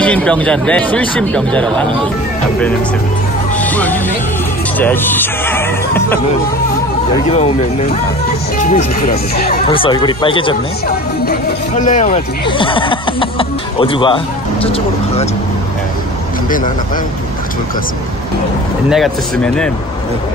정신병자인데 실신병자라고 하는 거죠. 담배 냄새. 진짜 씨. 열기만 오면은 기분이 좋더라고. 벌써 얼굴이 빨개졌네. 설레어가지고. 어디 가? 저쪽으로 가가지고. 담배나 하나 다 좋을 것 같습니다. 옛날 같았으면은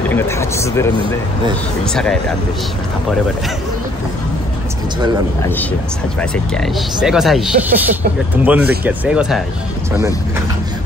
이런 거 다 주워들었는데 네. 이사 가야 돼. 안 돼. 씨. 다 버려버려. 괜찮을라면 아니 씨 사지 마 새끼야. 새거 사. 이씨. 돈 버는 새끼야. 새거 사. 이씨. 저는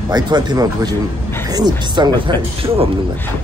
와이프한테만 보여준 괜히 비싼 거살 필요가 없는 것 같아요.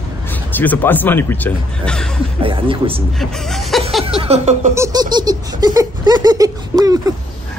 집에서 반스만 입고 있잖아. 아니, 안 입고 있습니다.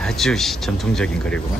아주 씨, 전통적인 거리구만.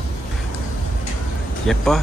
예뻐?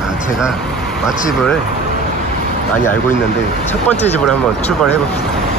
아, 제가 맛집을 많이 알고 있는데 첫 번째 집으로 한번 출발해 봅시다.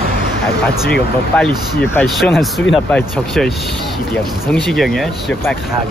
아, 맛집이가 뭐 빨리 씨 빨리 시원한 술이나 빨리 적셔 씨 이게 무슨 성시경이야 씨 빨리 가.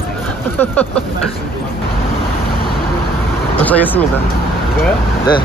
도착했습니다. 이거야? 네.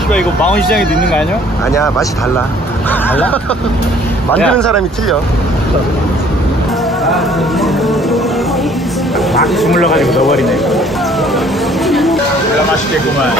씨발 이거 망원시장에도 있는 거 아니야? 아니야, 맛이 달라. 달라? 만드는 야. 사람이 틀려. 막 주물러가지고 넣어버리네 이거 내가 맛있겠구만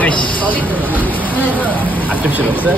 아 뜨거 씨 앞접시 없어요?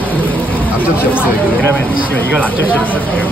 앞접시 없어요. 그러면 씨발 이걸 앞접시로 쓸게요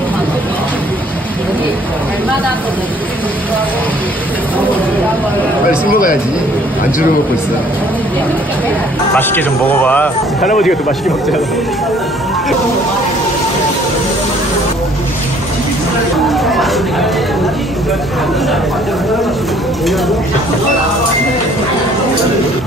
빨리 술 먹어야지. 안주를 먹고 있어. 맛있게 좀 먹어봐 할아버지가 또 맛있게 먹잖아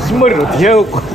흰머리를 어떻게 해갖고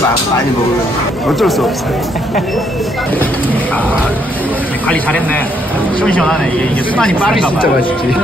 마- 많이 먹으면 어쩔 수 없어. 관리 잘했네 시원시원하네 이게, 이게 순환이 빠른가 봐 진짜 맛있지.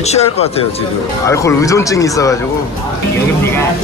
빨리 취할 것 같아요, 지금. 알코올 의존증이 있어가지고. 여금니가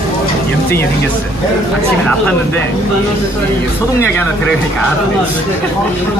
염증이 생겼어 아침에 아팠는데 이 소독약이 하나 들어가니까 안 아프네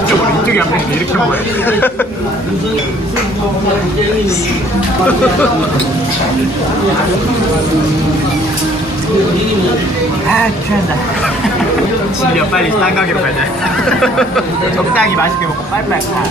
이쪽으로 이쪽이 아프니까 이렇게 먹어야 돼 아 취한다 진짜 빨리 딴 가게로 가자 적당히 맛있게 먹고 빨리빨리 가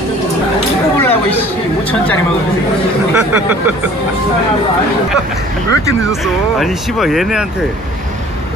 뽑으려고 이씨 5천짜리 먹으면 왜 이렇게 늦었어? 아니 씨발 얘네한테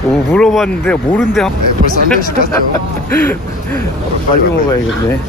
뭐 물어봤는데 모른대 네, 벌써 한 잔씩 땄죠. 빨리 먹어야겠네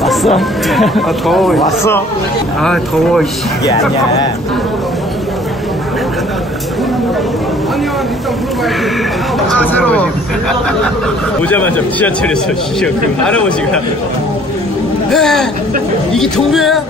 왔어? 아 더워 왔어? 아 더워 씨 이게 아니야 아, 새로워. 오자마자 지하철에서 시어 그 할아버지가 이게 동료야?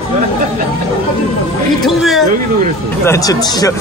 이 동료야? 여기도 그랬어 나 진짜 티셔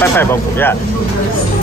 빨리빨리 먹고 야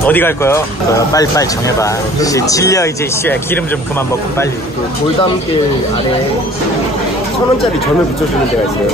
어디 갈 거요? 어, 빨리 빨리 정해봐 씨, 질려 이제 씨야 기름 좀 그만 먹고 빨리 그 돌담길 아래 천 원짜리 전을 붙여주는 데가 있어요.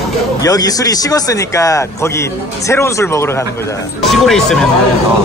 여기 술이 식었으니까 거기 새로운 술 먹으러 가는 거잖아 시골에 있으면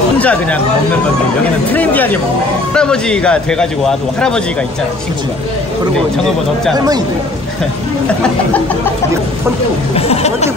혼자 그냥 먹는 건데 여기는 트렌디하게 먹네 할아버지가 돼가지고 와도 할아버지가 있잖아 친구가 그리고 정업은 없잖아 할머니들.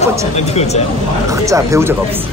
뻗자. 이거 있잖아 각자 배우자가 없어.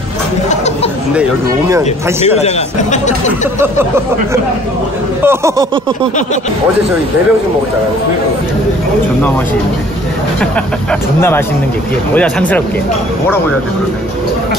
근데 여기 오면 다시 배우자가 어제 저희 네 명씩 먹었잖아요. 존나 맛있는데 존나 맛있는 게 그게 뭐야 상스럽게 뭐라고 해야 돼 그러면?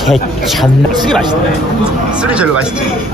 개 존나 술이 맛있네 술이 제일 맛있지.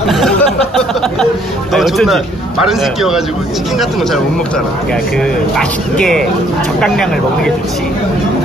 너 어쩐지. 존나 마른 네. 새끼여가지고 치킨 같은 거 잘 못 먹잖아. 그러니까 그 맛있게 적당량을 먹는 게 좋지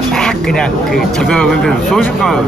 딱 그냥 그 적... 제가 근데 소식가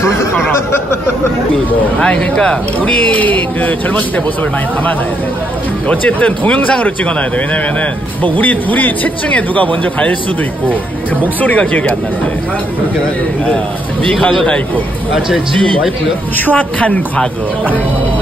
소식가랑 이 뭐. 아니 그러니까 우리 그 젊었을 때 모습을 많이 담아놔야 돼 어쨌든 동영상으로 찍어놔야 돼 왜냐면은 뭐 우리 우리 셋 중에 누가 먼저 갈 수도 있고 그 목소리가 기억이 안 나는데 그렇긴 하죠. 근데 네 과거 다 있고 아, 제 지금 와이프요? 휴학한 과거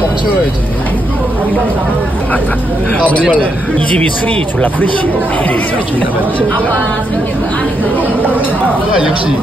꽉 채워야지. 아, 목말라. 이 집이 술이 졸라 프레쉬 아, 역시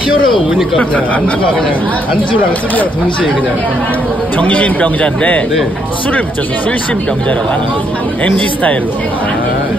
히어로가 오니까 그냥 안주가 그냥 안주랑 술이랑 동시에 그냥 정신병자인데 네. 술을 붙여서 술신병자라고 하는 거지. MG 스타일로.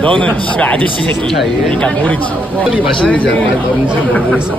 너는 씨발 아저씨 새끼. 그러니까 모르지. 술이 맛있는지 안 뭔지 모르겠어.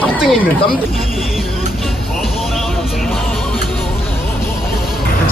땀등에 있는 땀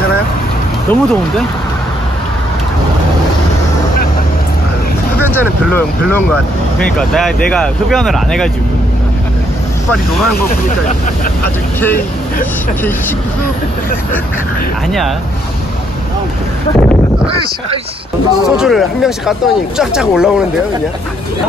괜찮아요? 너무 더운데? 흡연자는 별로 별로인 것 같아. 그러니까 내가, 내가 흡연을 안 해가지고. 빨리 녹아는 거 보니까 아주 K K 19. 아니야. 소주를 한 병씩 깠더니 쫙쫙 올라오는데요, 그냥.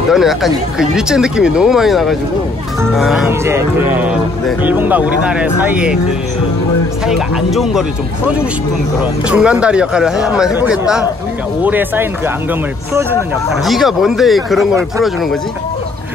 너는 약간 그 일제 느낌이 너무 많이 나가지고. 아, 이제 그 네. 일본과 우리나라 사이의 그 사이가 안 좋은 거를 좀 풀어주고 싶은 그런 중간다리 역할을 해- 한번 해보겠다. 그러니까 오래 쌓인 그 앙금을 풀어주는 역할을 네가 뭔데 그런 걸 풀어주는 거지?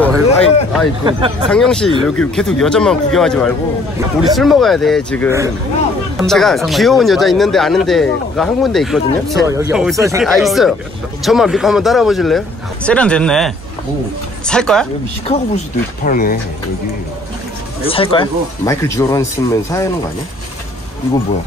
어, 아이, 아이, 그 상영 씨 여기 계속 여자만 구경하지 말고 우리 술 먹어야 돼 지금. 제가 귀여운 여자 있는데 아는 데가 한 군데 있거든요. 제, 여기 없어 아 있어요. 저만 믿고 한번 따라 보실래요? 세련됐네 살 거야? 여기 시카고 불수도 파네 여기. 살 거야? 마이클 조던 쓰면 사야 하는 거 아니야? 이거 뭐야?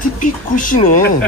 티피코시네.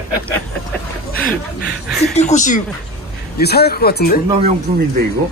티피코시 이거 사야 할 것 같은데? 존나 명품인데 이거?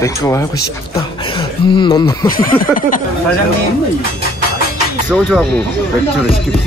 맥주 하고 싶다. 음, 넌, 넌. 사장님 소주하고 맥주를 시키고.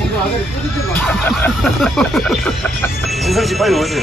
준성 씨 빨리 오세요.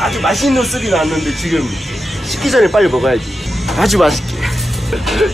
아주 맛있는 술이 나왔는데 지금 식기 전에 빨리 먹어야지. 아주 맛있게.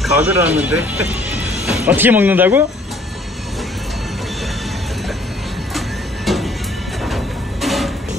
가글 왔는데? 어떻게 먹는다고?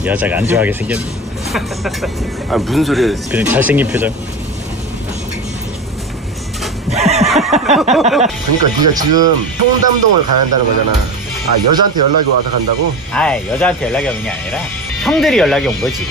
여자가 안 좋아하게 생겼네 아 무슨 소리야? 그냥 잘생긴 표정 그러니까 네가 지금 청담동을 가야 한다는 거잖아. 아 여자한테 연락이 와서 간다고? 아 여자한테 연락이 오는 게 아니라 형들이 연락이 온 거지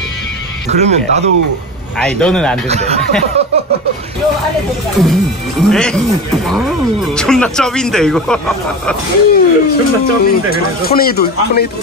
그러면 나도 아이 너는 안 된대. 존나 쩝인데 이거. 존나 쩝인데 그래서. 토네이도 토네이도.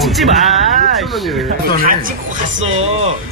찍지 마. 다 찍고 갔어.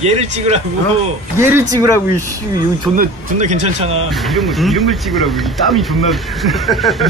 얘를 찍으라고. 얘를 찍으라고 이씨 여기 존나 존나 괜찮잖아. 이런 걸 이런 걸 찍으라고. 이 땀이 존나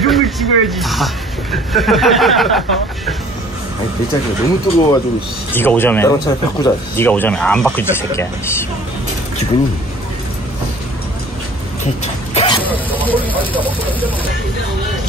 이런 걸 찍어야지 아니 내 자리가 너무 뜨거워가지고 씨. 네가 오자면 다른 차에 바꾸자 네가 오자면 안 바꾸지 새끼야 씨. 기분이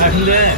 아 근데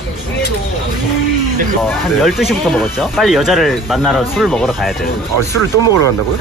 어, 한 12시부터 먹었죠? 빨리 여자를 만나러 술을 먹으러 가야 돼 아 술을 또 먹으러 간다고요?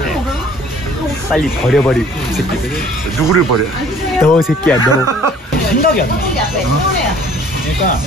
빨리 버려버리고 이 새끼들 누구를 버려? 너 새끼야 너 생각이 안나 그러니까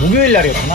목요일 날이었구나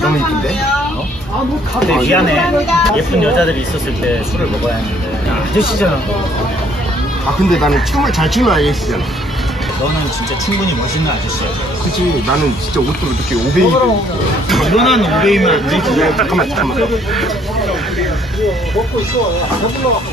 너무 이쁜데? 근데 미안해 예쁜 여자들이 있었을 때 술을 먹어야 했는데. 아저씨잖아. 아 근데 나는 춤을 잘 추는 아이씨잖아. 너는 진짜 충분히 멋있는 아저씨야. 그치? 나는 진짜 옷도 이렇게 오베이 일어난 오베이면 안 되지? 잠깐만 잠깐만.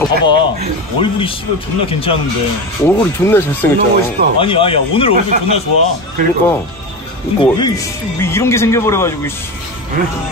봐봐. 얼굴이 씨발 존나 괜찮은데. 얼굴이 존나 잘생겼잖아. 아니 아야. 오늘 얼굴 존나 좋아. 그러니까 왜 이런 게 생겨버려가지고 씨.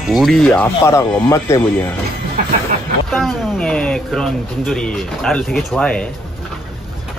우리 아빠랑 엄마 때문이야. 식당의 그런 분들이 나를 되게 좋아해.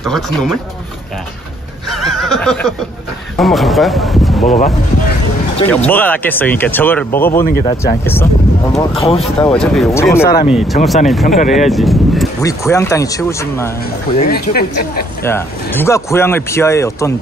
너 같은 놈을? 야. 한 번 갈까요? 먹어봐. 야, 뭐가 낫겠어? 그러니까 저거를 먹어보는 게 낫지 않겠어? 한번 가봅시다 어차피 우리는. 정읍 사람이 정읍 사람이 평가를 해야지. 우리 고향 땅이 최고지만. 고양이 최고지. 야 누가 고향을 비하해 어떤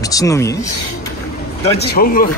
미친놈이 너지? 정읍.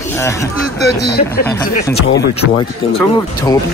너지? 정읍을 좋아하기 때문에. 정읍. 정읍이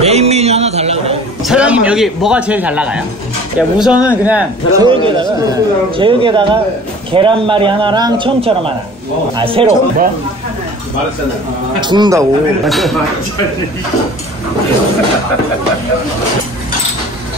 메인 메뉴 하나 달라고. 사장님 여기 뭐가 제일 잘 나가요? 야 우선은 그냥 제육에다가 제육에다가 계란말이 하나랑 처음처럼 하나. 아 새로. 뭐? 죽는다고.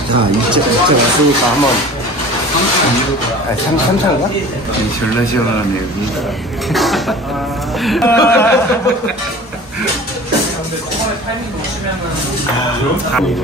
자 일찍 일찍 왔으니까 한번 아, 삼, 삼차인가? 존나 시원하네 여기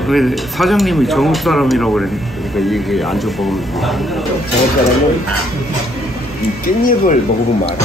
왜 사장님이 정읍 사람이라고 그랬네 그러니까 이게 안주 먹으면 정읍 사람은 이 깻잎을 먹어보면 알아.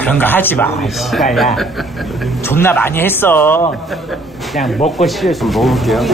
그런 거 하지 마. 씨발, 야. 존나 많이 했어. 그냥 먹고 싫어서 먹을게요.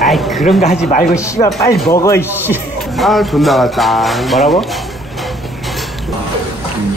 아이, 그런 거 하지 말고, 씨발, 빨리 먹어, 이씨. 아 존나 같다. 뭐라고?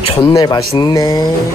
존내 맛있네.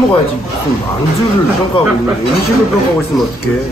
먹어야지. 무슨 안주를 평가하고 있는 음식을 평가하고 있으면 어떡해.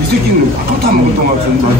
이 새끼는 뚜타 먹을 동안 좀 맞아.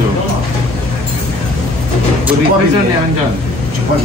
우리 회전에 한 잔. 제발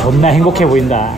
존나 행복해 보인다.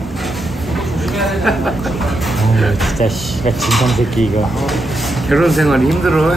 어, 진짜, 씨발, 진성 새끼, 이거. 결혼 생활이 힘들어.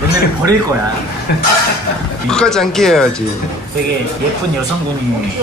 너네를 버릴 거야. 끝까지 함께 해야지. 되게 예쁜 여성분이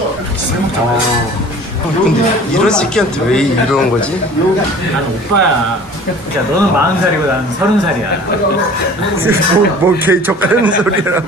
근데 이런 새끼한테 왜 이러는 거지? 난 오빠야. 야, 너는 마흔 살이고 나는 서른 살이야. 뭐, 뭐 족가는 소리야.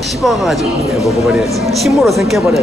씹어가지고 그냥 먹어버려야지. 침으로 생겨버려.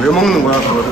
왜 먹는 거야 그거를?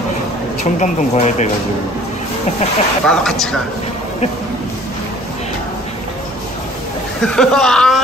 청담동 가야 돼가지고. 나도 같이 가. Ha ha ha!